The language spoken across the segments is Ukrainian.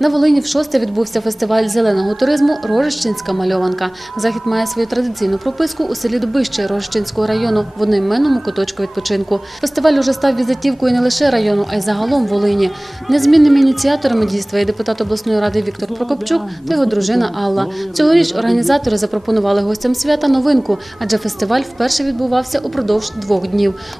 На Волині в шосте відбувся фестиваль зеленого туризму Рожищенська мальованка. Захід має свою традиційну прописку у селі Дубище Рожищенського району в одноіменному куточку відпочинку. Фестиваль уже став візитівкою не лише району, а й загалом Волині. Незмінними ініціаторами дійства є депутат обласної ради Віктор Прокопчук та його дружина Алла. Цьогоріч організатори запропонували гостям свята новинку, адже фестиваль вперше відбувався упродовж двох днів.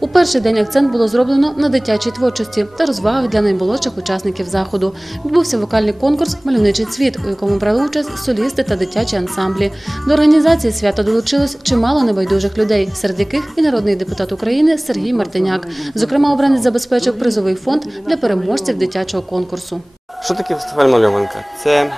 У перший день акцент було зроблено на дитячій творчості та розвагах для наймолодших учасників заходу. Відбувся вокальний конкурс Мальовничий цвіт, у якому брали участь солісти та дитячі ансамблі. До організації свята долучилось чимало небайдужих людей, серед яких і народний депутат України Сергій Мартиняк. Зокрема, обранець забезпечив призовий фонд для переможців дитячого конкурсу. Що таке фестиваль Мальованка? Це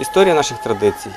історія наших традицій,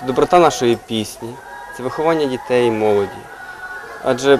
це доброта нашої пісні, це виховання дітей і молоді. Адже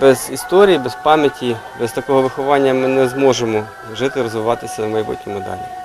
без історії, без пам'яті, без такого виховання ми не зможемо жити, розвиватися в майбутньому далі.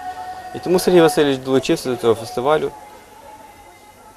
І тому Сергій Васильович долучився до цього фестивалю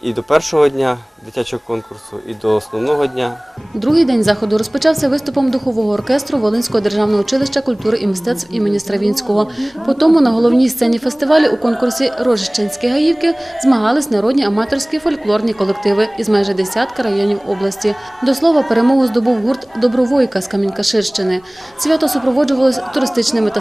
і до першого дня дитячого конкурсу, і до основного дня. Другий день заходу розпочався виступом духового оркестру Волинського державного училища культури і мистецтв імені Стравінського. Потім на головній сцені фестивалю у конкурсі Рожищенські гаївки змагались народні аматорські фольклорні колективи із майже десятка районів області. До слова, перемогу здобув гурт Добровойка з Камінькаширщини. Свято супроводжувалось туристичними та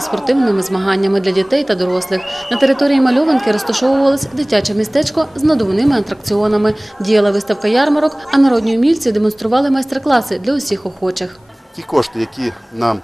спортивними змаганнями для дітей та дорослих. На території мальованки розташовувалось дитяче містечко з надувними атракціонами. Діяла виставка ярмарок, а народні умільці демонстрували майстер-класи для усіх охочих. ті кошти, які нам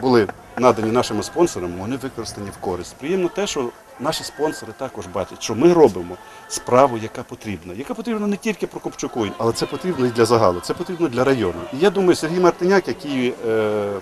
були надані нашими спонсорами, вони використані в користь. Приємно те, що наші спонсори також бачать, що ми робимо справу, яка потрібна. Яка потрібна не тільки Прокопчуку, але це потрібно і для загалу, це потрібно для району. І я думаю, Сергій Мартиняк, який е,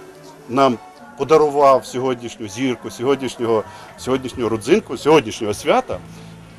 нам подарував сьогоднішню зірку, сьогоднішнього, сьогоднішнього родзинку, сьогоднішнього свята.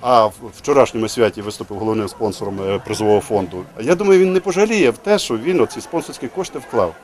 А в вчорашньому святі виступив головним спонсором е, призового фонду. Я думаю, він не пожаліє в те, що він оці спонсорські кошти вклав.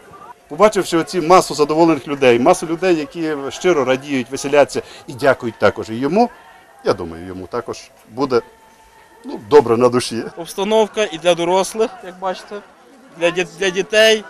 Побачивши оці масу задоволених людей, масу людей, які щиро радіють, веселяться і дякують також і йому. Я думаю, йому також буде ну, добре на душі. обстановка і для дорослих, як бачите, для, для дітей.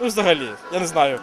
Ну, взагалі, я не знаю.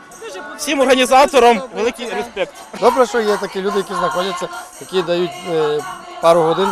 Всім організаторам великий респект. Добре, що є такі люди, які знаходяться, які дають е, пару годин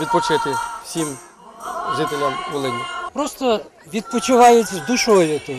відпочити всім жителям Волині. просто відпочивають з душою тут.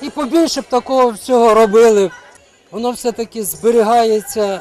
І побільше б такого всього робили. Воно все-таки зберігається,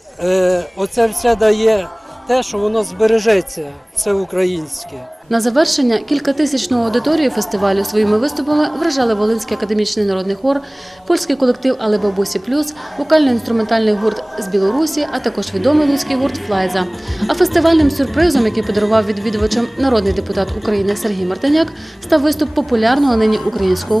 е, оце все дає те, що воно збережеться, все українське. На завершення кількатисячну аудиторію фестивалю своїми виступами вражали Волинський академічний народний хор, польський колектив Але Бабусі Плюс, вокально-інструментальний гурт з Білорусі, а також відомий луцький гурт Флайза. А фестивальним сюрпризом, який подарував відвідувачам народний депутат України Сергій Мартиняк, став виступ популярного нині українського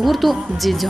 гурту Дідзьо.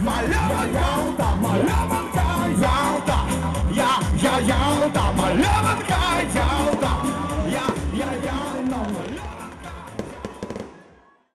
Мальованка, Ялта, маляванка, Ялта, я, я,